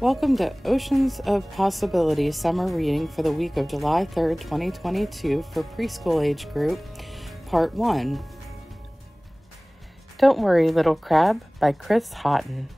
Welcome to Oceans of Possibility summer reading for the week of July 3rd, 2022 for preschool age group, part 1. Don't Worry, Little Crab by Chris Haughton.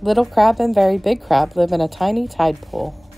Little Crab and Very Big Crab live in a tiny tide pool.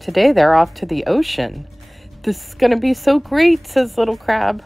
Today they're off to the ocean. This is going to be so great, says Little Crab.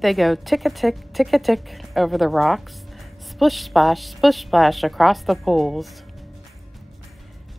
They go tick a tick, tick a tick over the rocks splish splash, splish splash across the pools,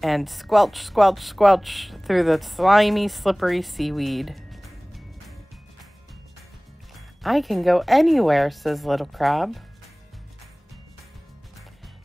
and squelch, squelch, squelch through the slimy, slippery seaweed. I can go anywhere, says Little Crab.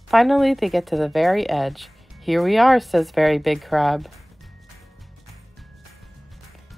Finally, they get to the very edge. Here we are, says Very Big Crab.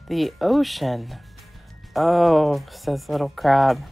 The ocean. Oh, says Little Crab.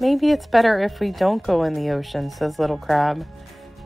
Maybe it's better if we don't go in the ocean, says Little Crab.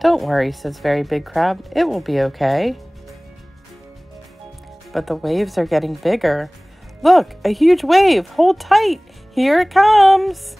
Don't worry, says Very Big Crab. It will be okay. But the waves are getting bigger. Look, a huge wave. Hold tight. Here it comes.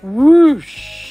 Whoosh.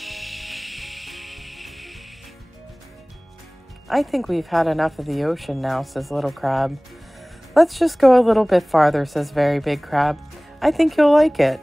I think we've had enough of the ocean now, says Little Crab. Let's just go a little bit farther, says Very Big Crab. I think you'll like it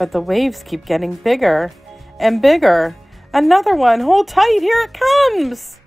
but the waves keep getting bigger and bigger. Another one. Hold tight. Here it comes.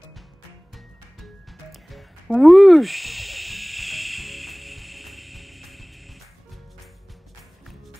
Whoosh.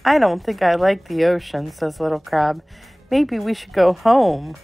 I don't think I like the ocean, says Little Crab. Maybe we should go home.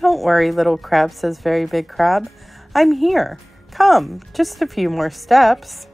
Don't worry, Little Crab, says Very Big Crab. I'm here. Come, just a few more steps.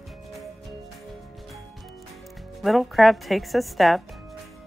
Little crab takes a step,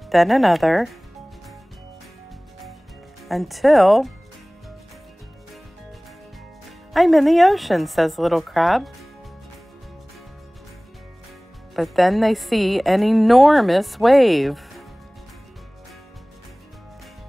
then another, until I'm in the ocean, says Little Crab. But then they see an enormous wave.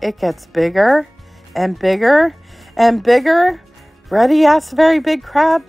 It gets bigger and bigger and bigger. Ready? asks Very Big Crab.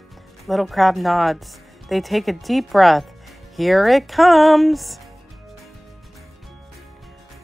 Little Crab nods. They take a deep breath here it comes.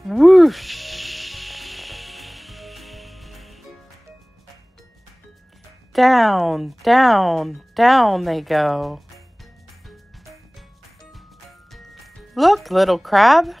Whoosh. Down, down, down they go. Look, little crab.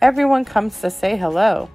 Everyone comes to say hello.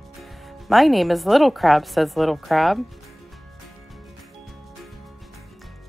My name is Little Crab, says Little Crab.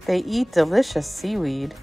They eat delicious seaweed.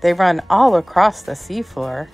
They run all across the seafloor.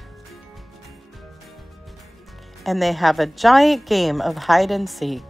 And they have a giant game of hide and seek.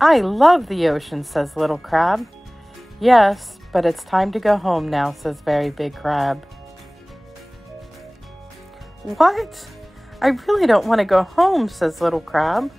I love the ocean, says Little Crab. Yes, but it's time to go home now, says Very Big Crab. What? I really don't want to go home, says Little Crab.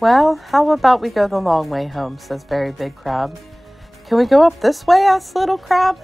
Well, how about we go the long way home, says Very Big Crab. Can we go up this way, asks Little Crab.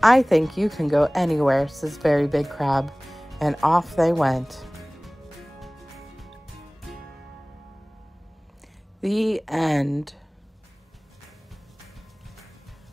I think you can go anywhere, says Very Big Crab, and off they went. The end.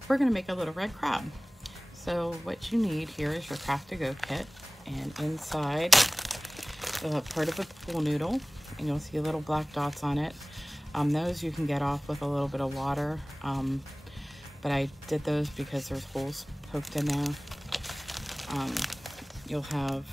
We're going to make a little red crab. So what you need here is your craft to go kit and inside part of a pool noodle and you'll see little black dots on it. Um, those you can get off with a little bit of water, um, but I did those because there's holes poked in there. Um, you'll have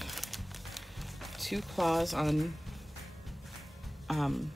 two claws on um,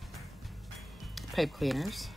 pipe cleaners.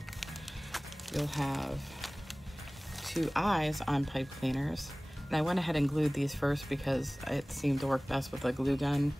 You'll have two eyes on pipe cleaners. And I went ahead and glued these first because it seemed to work best with a glue gun.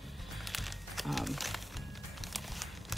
Um,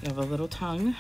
you have a little tongue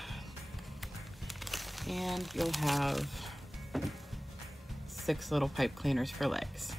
and you'll have six little pipe cleaners for legs.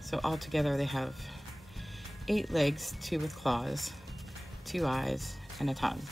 So altogether they have eight legs, two with claws, two eyes, and a tongue.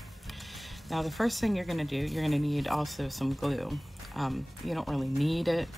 Now the first thing you're gonna do, you're gonna need also some glue. Um, you don't really need it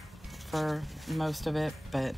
for most of it, but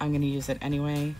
I'm gonna use it anyway.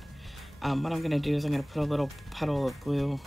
Um, what I'm gonna do is I'm gonna put a little puddle of glue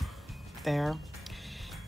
there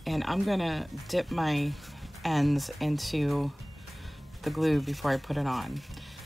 and I'm gonna dip my ends into the glue before I put it on.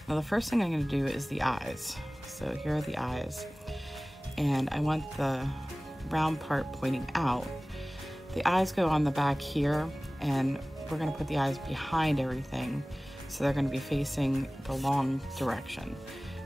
Now the first thing I'm going to do is the eyes. So here are the eyes. And I want the round part pointing out. The eyes go on the back here and we're going to put the eyes behind everything so they're going to be facing the long direction.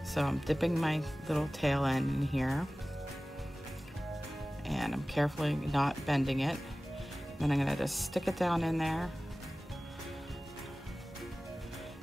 So I'm dipping my little tail end in here and I'm carefully not bending it. Then I'm going to just stick it down in there.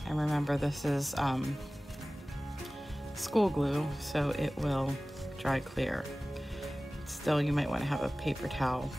And remember this is um, school glue so it will dry clear. Still you might want to have a paper towel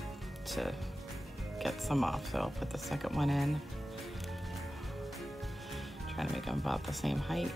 to get some off. So I'll put the second one in. Trying to make them about the same height.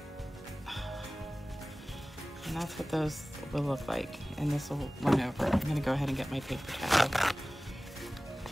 And that's what those will look like. And this will run over. I'm gonna go ahead and get my paper towel.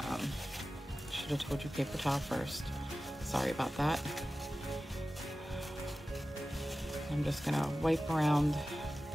Um, should have told you paper towel first. Sorry about that. I'm just gonna wipe around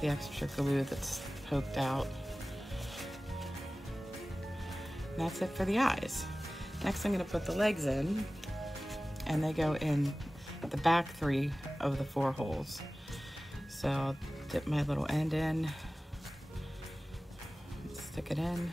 the extra glue that's poked out. And that's it for the eyes. Next I'm gonna put the legs in and they go in the back three of the four holes. So dip my little end in, stick it in.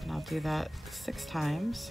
And I'll do that six times.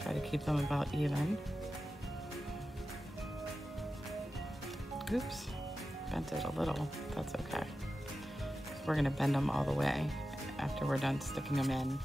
Try to keep them about even. Oops, bent it a little, that's okay. We're gonna bend them all the way after we're done sticking them in.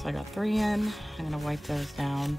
So I got three in, I'm gonna wipe those down.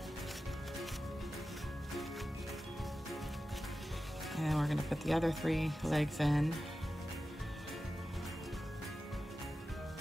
And then we're gonna put the other three legs in.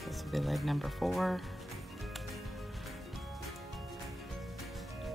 This will be leg number four.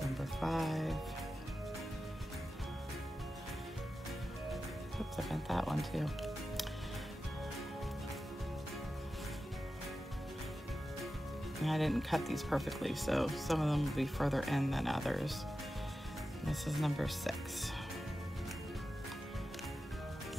Number five. Oops, I bent that one too. And I didn't cut these perfectly, so some of them will be further in than others. This is number six.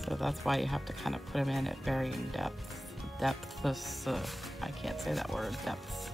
So that's why you have to kind of put them in at varying depths. Depths, uh, I can't say that word, depths.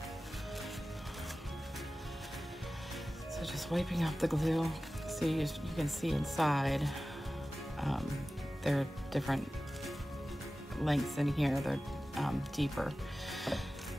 So just wiping off the glue. So you, you can see inside, um, there are different lengths in here. They're um, deeper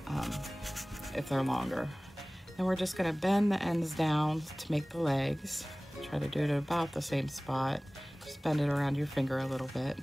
um, if they're longer. And we're just gonna bend the ends down to make the legs. Try to do it at about the same spot. Just bend it around your finger a little bit.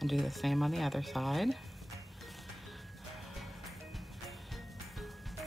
And do the same on the other side.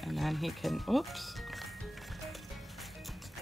And then he can, oops,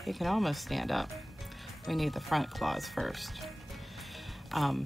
he can almost stand up. We need the front claws first. Um,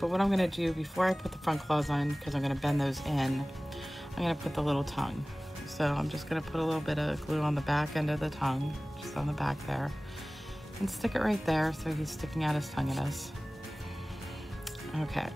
but what I'm gonna do before I put the front claws on, because I'm gonna bend those in, I'm gonna put the little tongue. So I'm just gonna put a little bit of glue on the back end of the tongue, just on the back there, and stick it right there so he's sticking out his tongue at us. Okay,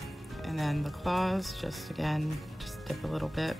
and then the claws, just again, just dip a little bit.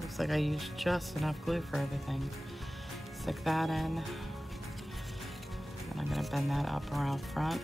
Looks like I used just enough glue for everything. Stick that in. And I'm gonna bend that up around front.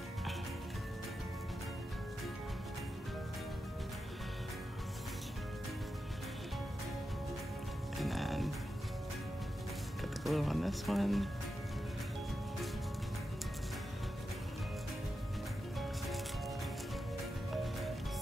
Glue on this one.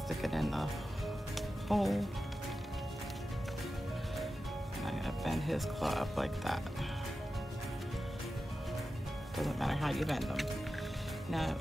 Stick it in the hole. And I'm gonna bend his claw up like that. Doesn't matter how you bend them. Now,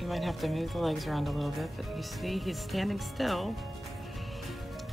you might have to move the legs around a little bit, but you see he's standing still.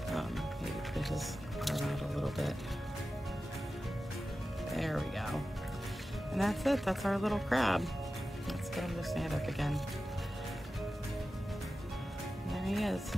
Um, maybe put his out a little bit. There we go. And that's it, that's our little crab. Let's get him to stand up again. There he is.